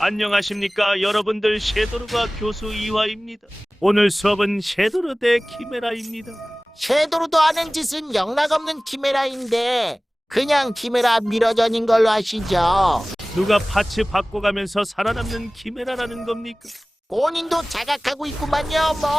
안녕하십니까 여러분들 셰도르가 교수 이화입니다. 오늘 수업은 셰도르 대 키메라입니다. 섀도우도 하는 짓은 영락 없는 키메라인데 그냥 키메라 미러전인 걸로 아시죠? 누가 파츠 바꿔가면서 살아남는 키메라라는 겁니까? 본인도 자각하고 있구만요 뭐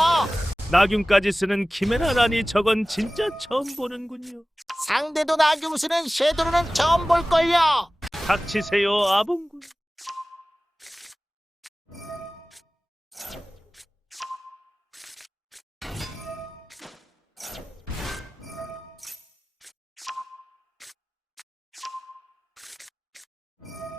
나균까지 쓰는 키메라라니 저건 진짜 처음 보는군요. 상대도 나경 쓰는 섀도우는 처음 볼걸요 닥치세요 아봉군.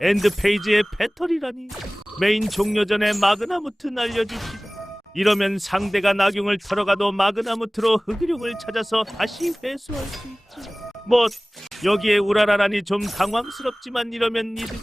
엔드 페이지의 패턴이라니 메인 종료 전에 마그나무트 날려줍시다. 이러면 상대가 나경을 털어가도 마그나무트로 흑유령을 찾아서 다시 회수할 수 있지. 뭐 여기에 우라라라니 좀 당황스럽지만 이러면 이득.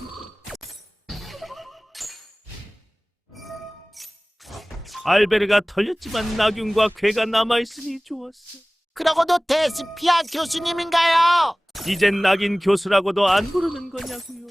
알베르가 털렸지만 나균과 괴가 남아있으니 좋았어. 그러고도 데스피아 교수님인가요? 이젠 낙인 교수라고도 안 부르는 거냐고요.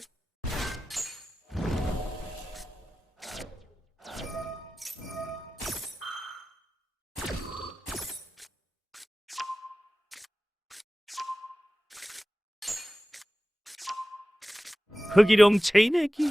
흑일용 체인의 기여.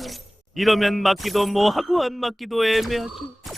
이러면 맞기도 뭐하고 안 맞기도 애매하죠.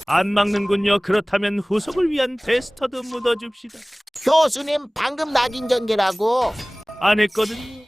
안 막는군요. 그렇다면 후속을 위한 베스터드 묻어줍시다. 교수님 방금 낙인 전개라고 안 했거든요.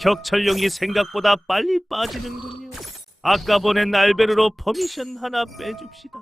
격철용이 생각보다 빨리 빠지는군요. 아까 보낸 알베르로 퍼미션 하나 빼줍시다.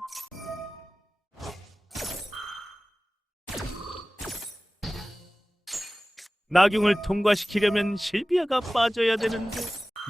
나경을 통과시키려면 실비아가 빠져야 되는데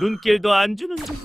눈길도 안 주는군요.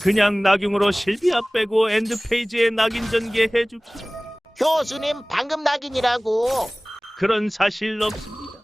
그냥 나경으로 실비아 빼고 엔드페이지에 낙인 전개 해줍시다. 교수님 방금 낙인이라고 그런 사실 없습니다.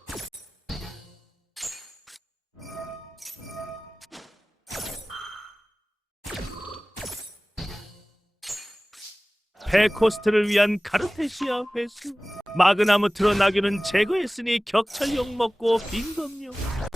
페코스트를 위한 카르테시아 회수 마그나무트로 나귀는 제거했으니 격철용 먹고 빈검용.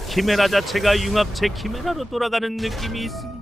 키메라 자체가 융합체 키메라로 돌아가는 느낌이 있으니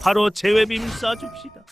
바로 제외빔 쏴줍시다.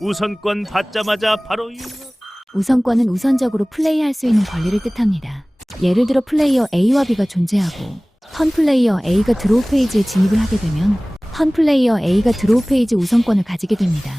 우선권 받자마자 바로 융합. 우선권은 우선적으로 플레이할 수 있는 권리를 뜻합니다. 예를 들어 플레이어 A와 B가 존재하고 턴 플레이어 A가 드로우 페이지에 진입을 하게 되면 턴 플레이어 A가 드로우 페이지 우선권을 가지게 됩니다.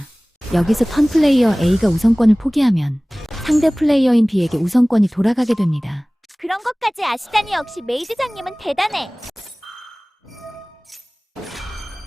여기서 턴 플레이어 A가 우선권을 포기하면 상대 플레이어인 B에게 우선권이 돌아가게 됩니다. 그런 것까지 아시다니 역시 메이드장님은 대단해.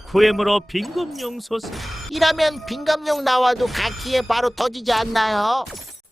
구애물어 빈검용 소스 이라면 빈감용 나와도 가키에 바로 터지지 않나요?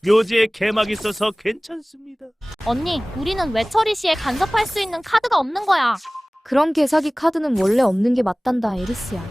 묘지에 개막 있어서 괜찮습니다. 언니, 우리는 외처리 시에 간섭할 수 있는 카드가 없는 거야. 그런 개사기 카드는 원래 없는 게 맞단다, 에리스야.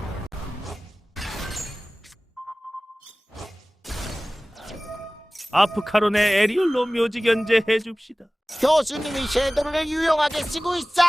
아프카론의 에리올로 묘지 견제 해줍시다. 교수님이 섀도우를 유용하게 쓰고 있어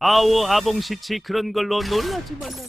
아오 아봉시치 그런 걸로 놀라지 말라고요.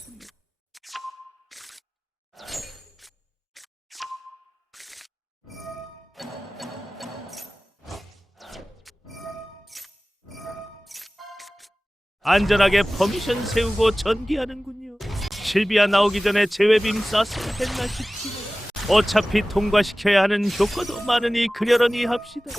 안전하게 퍼미션 세우고 전기하는군요. 실비아 나오기 전에 제외빔 쐈으면 했나 싶지만 어차피 통과시켜야 하는 효과도 많으니 그려려니 합시다.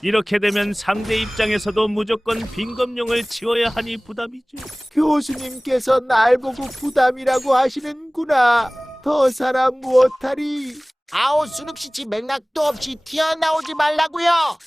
이렇게 되면 상대 입장에서도 무조건 빈검용을 지워야 하니 부담이죠. 교수님께서 날 보고 부담이라고 하시는구나 더 사람 무엇하리 아오 수능시치 맥락도 없이 튀어나오지 말라고요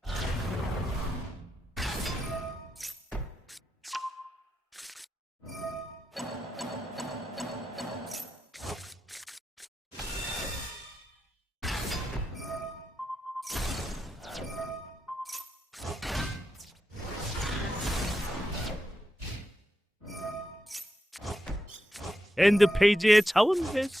엔드 페이지의 자원 회수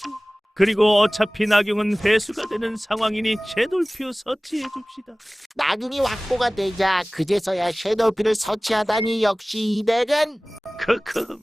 그리고 어차피 나경은 회수가 되는 상황이니 섀돌표 서치해 줍시다. 나중이 확보가 되자 그제서야 섀도우피를 서치하다니 역시 이 덱은 크크.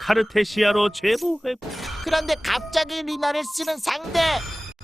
카르테시아로 제보 회복. 그런데 갑자기 리나를 쓰는 상대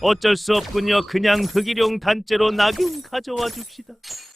어쩔 수 없군요. 그냥 흑일용 단째로 나경 가져와 줍시다.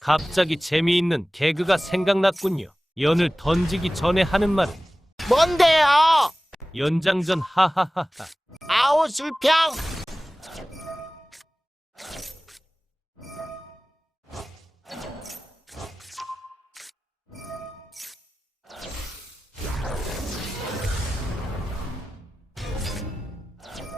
갑자기 재미있는 개그가 생각났군요. 연을 던지기 전에 하는 말은 뭔데요? 연장전 하하하하. 아오 술평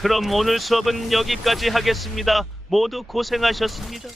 그럼 오늘 수업은 여기까지 하겠습니다. 모두 고생하셨습니다.